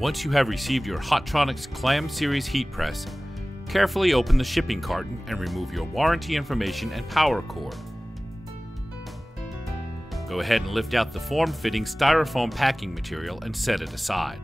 Once you have received your Hotronix Clam Series heat press, carefully open the shipping carton and remove your warranty information and power cord. Go ahead and lift out the form-fitting styrofoam packing material and set it aside.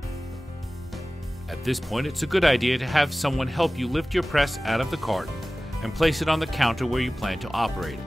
At this point, it's a good idea to have someone help you lift your press out of the carton and place it on the counter where you plan to operate it.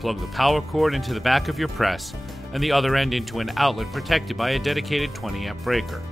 Plug the power cord into the back of your press and the other end into an outlet protected by a dedicated 20 amp breaker.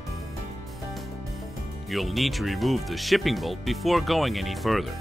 You'll need to remove the shipping bolt before going any further.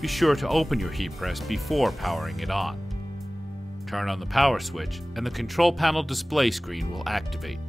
Be sure to open your heat press before powering it on. Turn on the power switch and the control panel display screen will activate.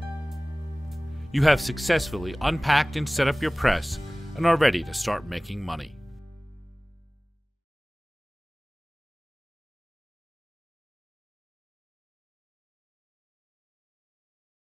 You have successfully unpacked and set up your press and are ready to start making money.